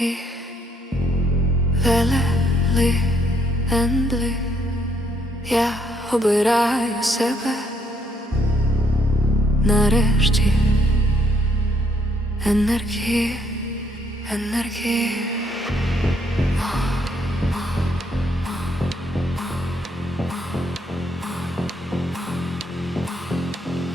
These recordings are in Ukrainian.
і лелели ендли. Я обираю себе нарешті енергії, енергії.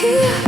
here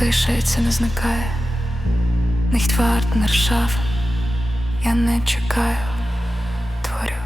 лишається, не зникає. Nicht warten, erschaffen. Я не чекаю, творю.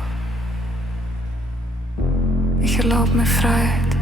Ich erlaube mir Freiheit,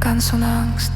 ganz ohne Angst.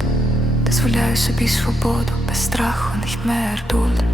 Дозволяю собі свободу без страху, nicht mehr erdulden,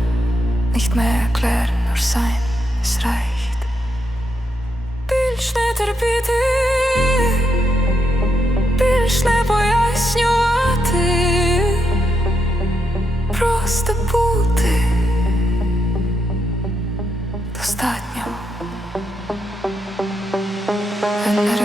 nicht mehr erklären, nur sein, es reicht. Більш не терпіти,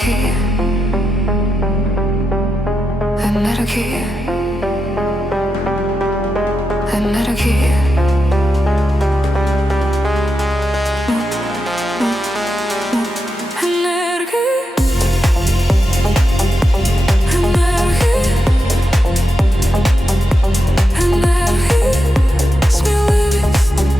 care. I key.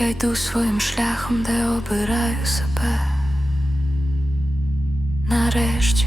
Я йду своїм шляхом, де обираю себе. Нарешті.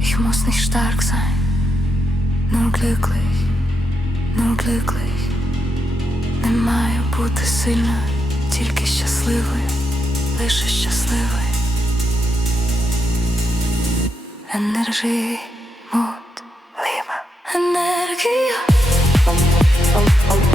Ich muss nicht stark sein, nur glücklich, nur glücklich. Не маю бути сильною, тільки щасливою, лише щасливою. Енергії, мут, ліва. Енергія. oh, oh. oh.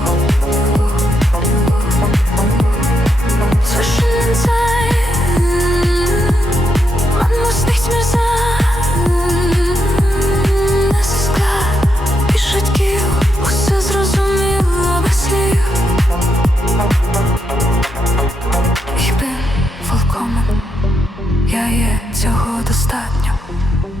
достатньо.